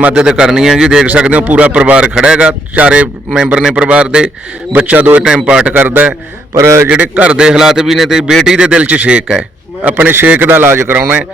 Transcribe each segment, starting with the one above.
ਮਦਦ ਕਰਨੀ ਹੈ ਜੀ, ਦੇਖ ਸਕਦੇ ਹੋ ਪੂਰਾ ਪਰਿਵਾਰ ਖੜਾ ਹੈਗਾ, ਚਾਰੇ ਮੈਂਬਰ ਨੇ ਪਰਿਵਾਰ ਦੇ, ਬੱਚਾ ਦੋ ਟਾਈਮ ਪਾਠ ਕਰਦਾ ਹੈ, ਪਰ ਜਿਹੜੇ ਘਰ ਦੇ ਹਾਲਾਤ ਵੀ ਨੇ ਤੇ ਬੇਟੀ ਦੇ ਦਿਲ 'ਚ ਸ਼ੇਕ ਹੈ, ਆਪਣੇ ਸ਼ੇਕ ਦਾ ਇਲਾਜ ਕਰਾਉਣਾ ਹੈ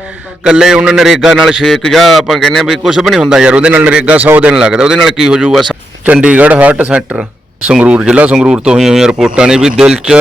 ਕੱਲੇ ਉਹਨਾਂ ਨਰੇਗਾ ਨਾਲ ਸ਼ੇਕ ਜਾਂ ਆਪਾਂ ਕਹਿੰਦੇ ਆ ਵੀ ਕੁਝ ਵੀ ਨਹੀਂ ਹੁੰਦਾ ਯਾਰ, ਉਹਦੇ ਨਾਲ ਨਰੇਗਾ 100 ਦਿਨ ਲੱਗਦਾ, ਉਹਦੇ ਨਾਲ ਕੀ ਹੋ ਜਾਊਗਾ ਚੰਡੀਗੜ੍ਹ ਹਾਰਟ ਸੈਂਟਰ ਸੰਗਰੂਰ ਜ਼ਿਲ੍ਹਾ, ਸੰਗਰੂਰ ਤੋਂ ਹੋਈਆਂ ਹੋਈਆਂ ਰਿਪੋਰਟਾਂ ਨੇ ਵੀ ਦਿਲ 'ਚ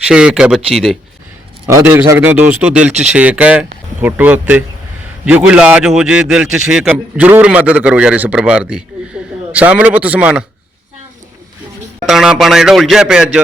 ਸ਼ੇਕ ਹੈ ਬੱਚੀ ਦੇ। ਆਹ ਦੇਖ ਸਕਦੇ ਹੋ ਦੋਸਤੋ, ਦਿਲ 'ਚ ਛੇਕ ਹੈ, ਫੋਟੋ ਉੱਤੇ। ਜੇ ਕੋਈ ਇਲਾਜ ਹੋ ਜੇ ਦਿਲ 'ਚ ਛੇਕ ਜਰੂਰ ਮਦਦ ਕਰੋ ਯਾਰ ਇਸ ਪਰਿਵਾਰ ਦੀ। ਸਾਂਭ ਲਓ ਪੁੱਤ ਸਮਾਨ। ਤਾਣਾ ਪਾਣਾ ਜਿਹੜਾ ਉਲਝਿਆ ਪਿਆ ਅੱਜ।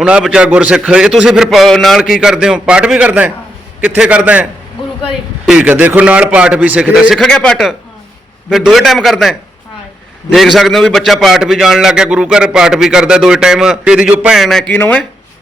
ਹੁਣ ਆ ਬੱਚਾ ਗੁਰਸਿੱਖ ਇਹ ਤੁਸੀਂ ਫਿਰ ਪ- ਨਾਲ ਕੀ ਕਰਦੇ ਹੋ? ਪਾਠ ਵੀ ਕਰਦਾ ਹੈ? ਕਿੱਥੇ ਕਰਦਾ ਹੈ? ਗੁਰੂ ਘਰੇ ਠੀਕ ਹੈ ਦੇਖੋ ਨਾਲ ਪਾਠ ਵੀ ਸਿੱਖਦਾ ਸਿੱਖ ਗਿਆ ਪਾਠ? ਫਿਰ ਦੋਏ ਟਾਈਮ ਕਰਦਾ ਹੈ? ਹਾਂ। ਦੇਖ ਸਕਦੇ ਹੋ ਵੀ ਬੱਚਾ ਪਾਠ ਵੀ ਜਾਣ ਲੱਗ ਗਿਆ ਗੁਰੂ ਘਰ ਪਾਠ ਵੀ ਕਰਦਾ ਦੋਏ ਟਾਈਮ ਇਹਦੀ ਜੋ ਭੈਣ ਹੈ ਕੀ ਨਾਮ ਹੈ?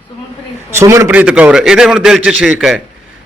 ਸੁਮਨਪ੍ਰੀਤ ਸੁਮਨਪ੍ਰੀਤ ਕੌਰ। ਇਹਦੇ ਹੁਣ ਦਿਲ 'ਚ ਛੇਕ ਹੈ।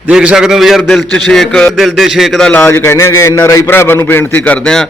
ਦੇਖ ਸਕਦੇ ਹੋ ਵੀ ਯਾਰ ਦਿਲ 'ਚ ਛੇਕ, ਦਿਲ ਦੇ ਛੇਕ ਦਾ ਇਲਾਜ ਕਹਿੰਦੇ ਹੈਗੇ ਐਨ ਆਰ ਆਈ ਭਰਾਵਾਂ ਨੂੰ ਬੇਨਤੀ ਕਰਦੇ ਆ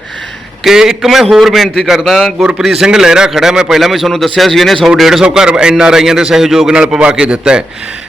ਕਿ ਇੱਕ ਮੈਂ ਹੋਰ ਬੇਨਤੀ ਕਰਦਾ, ਗੁਰਪ੍ਰੀਤ ਸਿੰਘ ਲਹਿਰਾ ਖੜਾ, ਮੈਂ ਪਹਿਲਾਂ ਵੀ ਤੁਹਾਨੂੰ ਦੱਸਿਆ ਸੀ, ਇਹਨੇ 100 150 ਘਰ ਐਨ ਆਰ ਆਈਆਂ ਦੇ ਸਹਿਯੋਗ ਨਾਲ ਪਵਾ ਕੇ ਦਿੱਤਾ ਹੈ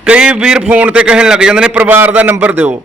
ਕਈ ਵੀਰ ਫੋਨ ਤੇ ਕਹਿਣ ਲੱਗ ਜਾਂਦੇ ਨੇ, ਪਰਿਵਾਰ ਦਾ ਨੰਬਰ ਦਿਓ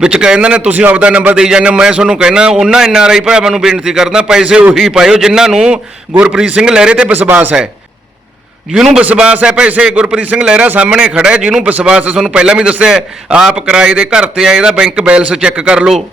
ਵਿੱਚ ਕਹਿੰਦੇ ਨੇ, ਤੁਸੀਂ ਆਪਦਾ ਨੰਬਰ ਦੇਈ ਜਾਂਦੇ ਹੋ। ਮੈਂ ਤੁਹਾਨੂੰ ਕਹਿਣਾ, ਉਹਨਾਂ ਐਨ ਆਰ ਆਈ ਭਰਾਵਾਂ ਨੂੰ ਬੇਨਤੀ ਕਰਦਾ, ਪੈਸੇ ਉਹੀ ਪਾਇਓ, ਜਿਨ੍ਹਾਂ ਨੂੰ ਗੁਰਪ੍ਰੀਤ ਸਿੰਘ ਲਹਿਰੇ ਤੇ ਵਿਸ਼ਵਾਸ ਹੈ ਜਿਹਨੂੰ ਵਿਸ਼ਵਾਸ ਹੈ ਪੈਸੇ ਗੁਰਪ੍ਰੀਤ ਸਿੰਘ ਲਹਿਰਾ ਸਾਹਮਣੇ ਖੜਾ ਹੈ ਜਿਹਨੂੰ ਵਿਸ਼ਵਾਸ ਹੈ ਤੁਹਾਨੂੰ ਪਹਿਲਾਂ ਵੀ ਦੱਸਿਆ ਆਪ ਕਿਰਾਏ ਦੇ ਘਰ ਤੇ ਆ ਇਹਦਾ ਬੈਂਕ ਬੈਲੈਂਸ ਚੈੱਕ ਕਰ ਲਓ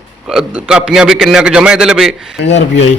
ਕਾਪੀਆਂ ਵੀ ਕਿੰਨਾ ਕੁ ਜਮਾ ਇਹਦੇ ਲਵੇ। 1000 ਰੁਪਇਆ ਜੀ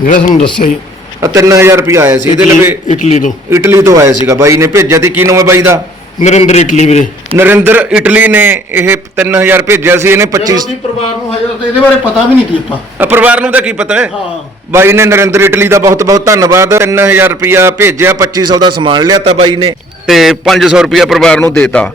ਜਿਹੜਾ ਤੁਹਾਨੂੰ ਦੱਸਿਆ ਜੀ। ਆਹ 3000 ਰੁਪਇਆ ਆਇਆ ਸੀ ਇਹਦੇ ਲਵੇ। ਇਟਲੀ- ਇਟਲੀ ਤੋਂ। ਇਟਲੀ ਤੋਂ ਆਇਆ ਸੀਗਾ ਬਾਈ ਨੇ ਭੇਜਿਆ ਤੇ ਕੀ ਨਾਮ ਹੈ ਬਾਈ ਦਾ? ਨਰਿੰਦਰ ਇਟਲੀ ਵੀਰੇ। ਨਰਿੰਦਰ ਇਟਲੀ ਨੇ ਇਹ 3000 ਭੇਜਿਆ ਸੀ ਇਹਨੇ 25 ਅਸੀਂ ਪਰਿਵਾਰ ਨੂੰ ਹਜੇ ਤਾਂ ਇਹਦੇ ਬਾਰੇ ਪਤਾ ਵੀ ਨਹੀਂ ਸੀ ਆਪਾਂ। ਅ, ਪਰਿਵਾਰ ਨੂੰ ਤਾਂ ਕੀ ਪਤਾ ਹੈ? ਹਾਂ। ਬਾਈ ਨੇ ਨਰਿੰਦਰ ਇਟਲੀ ਦਾ ਬਹੁਤ ਬਹੁਤ ਧੰਨਵਾਦ। 3000 ਰੁਪਿਆ ਭੇਜਿਆ 2500 ਦਾ ਸਮਾਨ ਲਿਆਤਾ ਬਾਈ ਨੇ ਤੇ 500 ਰੁਪਿਆ ਪਰਿਵਾਰ ਨੂੰ ਦੇਤਾ।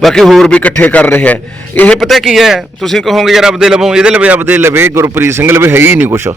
ਬਾਕੀ ਹੋਰ ਵੀ ਇਕੱਠੇ ਕਰ ਰਿਹਾ ਹੈ। ਇਹ ਪਤਾ ਕੀ ਹੈ? ਤੁਸੀਂ ਕਹੋਗੇ ਯਾਰ ਆਪਦੇ ਲਵੋ ਇਹਦੇ ਲਵੇ ਆਪਦੇ ਲਵੇ ਗੁਰਪ੍ਰੀਤ ਸਿੰਘ ਲਵੇ ਹੈ ਹੀ ਨਹੀਂ ਕੁਛ।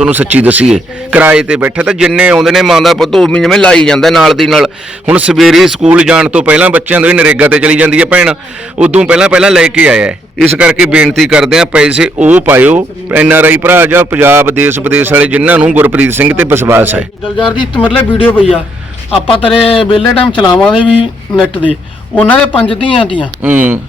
ਤੁਹਾਨੂੰ ਸੱਚੀ ਦਸੀਏ। ਕਿਰਾਏ ਤੇ ਬੈਠੇ ਤਾਂ ਜਿੰਨੇ ਆਉਂਦੇ ਨੇ ਮਾਂ ਦਾ ਪੁੱਤ ਉਹ ਵੀ ਜਿਵੇਂ ਲਾਈ ਜਾਂਦਾ ਨਾਲ ਦੀ ਨਾਲ। ਹੁਣ ਸਵੇਰੇ ਸਕੂਲ ਜਾਣ ਤੋਂ ਪਹਿਲਾਂ ਬੱਚਿਆਂ ਦੇ ਨਰੇਗਾ ਤੇ ਚਲੀ ਜਾਂਦੀ ਹੈ ਭੈਣ। ਉਦੋਂ ਪਹਿਲਾਂ ਪਹਿਲਾਂ ਲੈ ਕੇ ਆਇਆ। ਇਸ ਕਰਕੇ ਬੇਨਤੀ ਕਰਦੇ ਆ ਪੈਸੇ ਉਹ ਪਾਇਓ। ਐਨ ਆਰ ਆਈ ਭਰਾ ਜਾਂ ਪੰਜਾਬ ਦੇਸ਼ ਵਿਦੇਸ਼ ਵਾਲੇ ਜਿਨ੍ਹਾਂ ਨੂੰ ਗੁਰਪ੍ਰੀਤ ਸਿੰਘ ਤੇ ਵਿਸ਼ਵਾਸ ਹੈ। ਦਲਜਾਰ ਦੀ ਮਤਲਬ ਵੀਡੀਓ ਪਈ ਆ। ਆਪਾਂ ਤੇਰੇ ਵਿਹਲੇ ਟਾਈਮ ਚਲਾਵਾਂਗੇ ਵੀ ਨੈਟ ਦੇ। ਉਹਨਾਂ ਦੇ ਪੰਜ ਧੀਆਂ ਦੀਆਂ ਹੂੰ।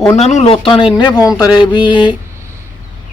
ਉਹਨਾਂ ਨੂੰ ਲੋਕਾਂ ਨੇ ਇੰਨੇ ਫੋਨ ਤਰੇ ਵੀ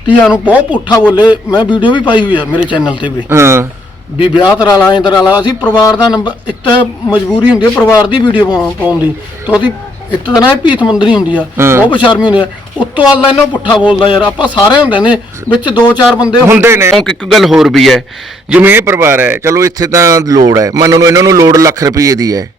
ਧੀਆਂ ਨੂੰ ਬਹੁਤ ਪੁੱਠਾ ਬੋਲੇ ਮੈਂ ਵੀਡੀਓ ਵੀ ਪਾਈ ਹੋਈ ਆ ਮੇਰੇ ਚੈਨਲ ਤੇ ਵੀ। ਹਾਂ। ਵੀ ਵਿਆਹ ਤਰਾ ਲਾ ਐਂ ਤਰਾ ਲਾ ਅਸੀਂ ਪਰਿਵਾਰ ਦਾ ਨੰਬਰ ਇੱਕ ਤਾਂ ਮਜਬੂਰੀ ਹੁੰਦੀ ਹੈ ਪਰਿਵਾਰ ਦੀ ਵੀਡੀਓ ਪਾਉਣ ਦੀ ਤਾਂ ਉਹਦੀ ਇੱਕ ਤਾਂ ਨਾ ਭੀਤ ਮੰਦਰੀ ਹੁੰਦੀ ਆ ਉਹ ਬਸ਼ਰਮੀ ਹੁੰਦੀ ਆ। ਉੱਤੋਂ ਅੱਲਾ ਇਹਨੂੰ ਪੁੱਠਾ ਬੋਲਦਾ ਯਾਰ ਆਪਾਂ ਸਾਰੇ ਹੁੰਦੇ ਨੇ ਵਿੱਚ ਦੋ ਚਾਰ ਬੰਦੇ ਹੁੰਦੇ ਨੇ ਉਹ ਇੱਕ ਗੱਲ ਹੋਰ ਵੀ ਹੈ ਜਿਵੇਂ ਇਹ ਪਰਿਵਾਰ ਹੈ ਚਲੋ ਇੱਥੇ ਤਾਂ ਲੋੜ ਹੈ ਮੰਨ ਲਓ ਇਹਨਾਂ ਨੂੰ ਲੋੜ ਲੱਖ ਰੁਪਏ ਦੀ ਹੈ।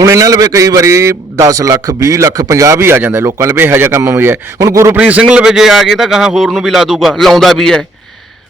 ਹੁਣ ਇਹਨਾਂ ਲਵੇ ਕਈ ਵਾਰੀ 10 ਲੱਖ 20 ਲੱਖ 50 ਵੀ ਆ ਜਾਂਦਾ ਲੋਕਾਂ ਲਵੇ, ਇਹੋ ਜਿਹਾ ਕੰਮ ਵੀ ਹੈ। ਹੁਣ ਗੁਰਪ੍ਰੀਤ ਸਿੰਘ ਲਵੇ ਜੇ ਆ ਗਏ ਤਾਂ ਗਾਹਾਂ ਹੋਰ ਨੂੰ ਵੀ ਲਾ ਦੂਗਾ, ਲਾਉਂਦਾ ਵੀ ਹੈ।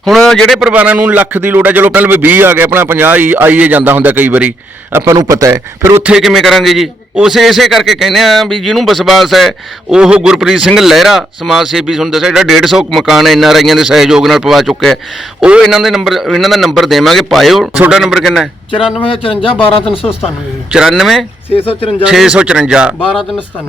ਹੁਣ ਜਿਹੜੇ ਪਰਿਵਾਰਾਂ ਨੂੰ ਲੱਖ ਦੀ ਲੋੜ ਹੈ, ਚਲੋ ਪਹਿਲਾਂ ਵੀ 20 ਆ ਗਿਆ ਆਪਣਾ 50 ਹੀ ਆਈਏ ਜਾਂਦਾ ਹੁੰਦਾ ਕਈ ਵਾਰੀ, ਆਪਾਂ ਨੂੰ ਪਤਾ ਹੈ। ਫਿਰ ਉੱਥੇ ਕਿਵੇਂ ਕਰਾਂਗੇ ਜੀ? ਉਸੇ ਇਸੇ ਕਰਕੇ ਕਹਿੰਦੇ ਆ ਵੀ ਜਿਹਨੂੰ ਵਿਸ਼ਵਾਸ ਹੈ ਉਹ ਗੁਰਪ੍ਰੀਤ ਸਿੰਘ ਲਹਿਰਾ ਸਮਾਜ ਸੇਵੀ ਤੁਹਾਨੂੰ ਦੱਸਿਆ ਜਿਹੜਾ 150 ਮਕਾਨ ਐਨ ਆਰ ਆਈਆਂ ਦੇ ਸਹਿਯੋਗ ਨਾਲ ਪਵਾ ਚੁੱਕਿਆ। ਉਹ ਇਹਨਾਂ ਦੇ ਨੰਬਰ ਇਹਨਾਂ ਦਾ ਨੰਬਰ ਦੇਵਾਂਗੇ ਪਾਇਓ। ਤੁਹਾਡਾ ਨੰਬਰ ਕਿੰਨਾ ਹੈ? 94 54 12397 94 654 654 12397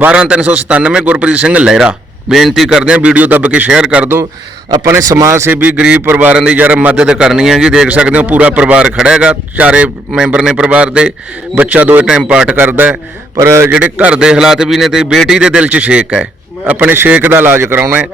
12397 ਗੁਰਪ੍ਰੀਤ ਸਿੰਘ ਲਹਿਰਾ। ਬੇਨਤੀ ਕਰਦੇ ਆ ਵੀਡੀਓ ਦੱਬ ਕੇ ਸ਼ੇਅਰ ਕਰ ਦਿਓ। ਆਪਾਂ ਨੇ ਸਮਾਜ ਸੇਵੀ ਗਰੀਬ ਪਰਿਵਾਰਾਂ ਦੀ ਯਾਰ ਮਦਦ ਕਰਨੀ ਹੈ ਜੀ। ਦੇਖ ਸਕਦੇ ਹੋ, ਪੂਰਾ ਪਰਿਵਾਰ ਖੜਾ ਹੈਗਾ। ਚਾਰੇ ਮੈਂਬਰ ਨੇ ਪਰਿਵਾਰ ਦੇ। ਬੱਚਾ ਦੋ ਟਾਈਮ ਪਾਠ ਕਰਦਾ ਹੈ। ਪਰ ਜਿਹੜੇ ਘਰ ਦੇ ਹਾਲਾਤ ਵੀ ਨੇ ਤੇ ਬੇਟੀ ਦੇ ਦਿਲ 'ਚ ਛੇਕ ਹੈ। ਆਪਣੇ ਛੇਕ ਦਾ ਇਲਾਜ ਕਰਾਉਣਾ ਹੈ।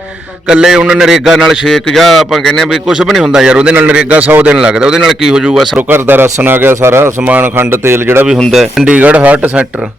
ਕੱਲੇ ਉਹਨਾਂ ਨਰੇਗਾ ਨਾਲ ਛੇਕ ਜਾਂ ਆਪਾਂ ਕਹਿੰਦੇ ਆ ਵੀ ਕੁਝ ਵੀ ਨਹੀਂ ਹੁੰਦਾ ਯਾਰ, ਉਹਦੇ ਨਾਲ ਨਰੇਗਾ 100 ਦਿਨ ਲੱਗਦਾ, ਉਹਦੇ ਨਾਲ ਕੀ ਹੋ ਜਾਊਗਾ? ਸੋ ਘਰ ਦਾ ਰਾਸ਼ਨ ਆ ਗਿਆ ਸਾਰਾ, ਸਮਾਨ, ਖੰਡ, ਤੇਲ ਜਿਹੜਾ ਵੀ ਹੁੰਦਾ ਚੰਡੀਗੜ੍ਹ ਹਾਰਟ ਸੈਂਟਰ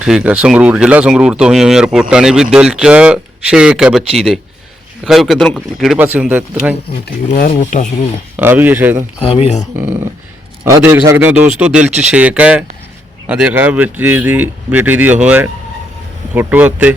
ਠੀਕ ਹੈ ਸੰਗਰੂਰ ਜ਼ਿਲ੍ਹਾ ਸੰਗਰੂਰ ਤੋਂ ਹੋਈਆਂ ਹੋਈਆਂ ਰਿਪੋਰਟਾਂ ਨੇ ਵੀ ਦਿਲ 'ਚ ਛੇਕ ਹੈ ਬੱਚੀ ਦੇ। ਦਿਖਾਓ ਕਿੱਧਰੋਂ ਕਿਹੜੇ ਪਾਸੇ ਹੁੰਦਾ ਹੈ? ਦਿਖਾਈ ਤੀਵਰਾਰ ਵੋਟਾਂ ਸ਼ੁਰੂ ਆ ਵੀ ਹੈ ਸ਼ਾਇਦ। ਆ ਵੀ ਹਾਂ। ਆ ਦੇਖ ਸਕਦੇ ਹੋ ਦੋਸਤੋ ਦਿਲ 'ਚ ਛੇਕ ਹੈ। ਆ ਦੇਖਾ ਬੱਚੀ ਦੀ ਬੇਟੀ ਦੀ ਉਹ ਹੈ ਫੋਟੋ ਉੱਤੇ।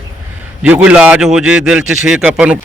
ਜੇ ਕੋਈ ਇਲਾਜ ਹੋ ਜੇ ਦਿਲ 'ਚ ਛੇਕ ਆਪਾਂ ਨੂੰ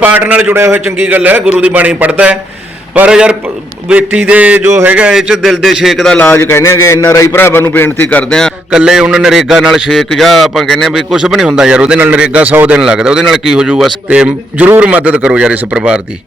ਪਾਠ ਨਾਲ ਜੁੜਿਆ ਹੋਇਆ ਚੰਗੀ ਗੱਲ ਹੈ ਗੁਰੂ ਦੀ ਬਾਣੀ ਪੜਦਾ ਹੈ। ਪਰ ਯਾਰ ਪ- ਬੇਟੀ ਦੇ ਜੋ ਹੈਗਾ ਇਹ 'ਚ ਦਿਲ ਦੇ ਛੇਕ ਦਾ ਇਲਾਜ ਕਹਿੰਦੇ ਹੈਗੇ ਐਨ ਆਰ ਆਈ ਭਰਾਵਾਂ ਨੂੰ ਬੇਨਤੀ ਕਰਦੇ ਆ ਕੱਲੇ ਉਹਨਾਂ ਨਰੇਗਾ ਨਾਲ ਛੇਕ ਜਾਂ ਆਪਾਂ ਕਹਿੰਦੇ ਆ ਵੀ ਕੁਝ ਵੀ ਨਹੀਂ ਹੁੰਦਾ ਯਾਰ ਉਹਦੇ ਨਾਲ ਨਰੇਗਾ 100 ਦਿਨ ਲੱਗਦਾ ਉਹਦੇ ਨਾਲ ਕੀ ਹੋ ਜਾਊਗਾ? ਤੇ ਜਰੂਰ ਮਦਦ ਕਰੋ ਯਾਰ ਇਸ ਪਰਿਵਾਰ ਦੀ।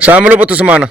ਸਾਂਭ ਲਓ ਪੁੱਤ ਸਮਾਨ।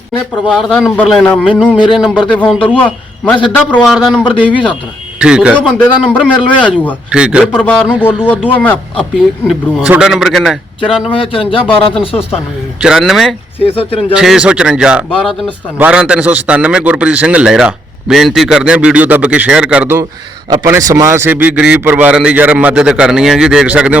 ਨੇ ਪਰਿਵਾਰ ਦਾ ਨੰਬਰ ਲੈਣਾ ਮੈਨੂੰ ਮੇਰੇ ਨੰਬਰ ਤੇ ਫੋਨ ਕਰੂਗਾ ਮੈਂ ਸਿੱਧਾ ਪਰਿਵਾਰ ਦਾ ਨੰਬਰ ਦੇ ਵੀ ਸਕਦਾ ਠੀਕ ਹੈ। ਉਹ ਬੰਦੇ ਦਾ ਨੰਬਰ ਮੇਰੇ ਲਵੇ ਆ ਜਾਊਗਾ। ਠੀਕ ਹੈ। ਜੇ ਪਰਿਵਾਰ ਨੂੰ ਬੋਲੂਗਾ ਦੂਆ ਮੈਂ ਆਪ- ਆਪੀ ਨਿਬੜੂਗਾ। ਤੁਹਾਡਾ ਨੰਬਰ ਕਿੰਨਾ ਹੈ? 94 54 12397 94 654 654 12397 12397 ਗੁਰਪ੍ਰੀਤ ਸਿੰਘ ਲਹਿਰਾ। ਬੇਨਤੀ ਕਰਦੇ ਆ ਵੀਡੀਓ ਦੱਬ ਕੇ ਸ਼ੇਅਰ ਕਰ ਦਿਓ। ਆਪਾਂ ਨੇ ਸਮਾਜ ਸੇਵੀ, ਗਰੀਬ ਪਰਿਵਾਰਾਂ ਦੀ ਯਾਰ ਮਦਦ ਕਰਨੀ ਹੈ ਜੀ, ਦੇਖ ਸਕਦੇ ਹੋ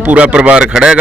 ਪੂਰਾ ਪਰਿਵਾਰ ਖੜਾ ਹੈਗਾ।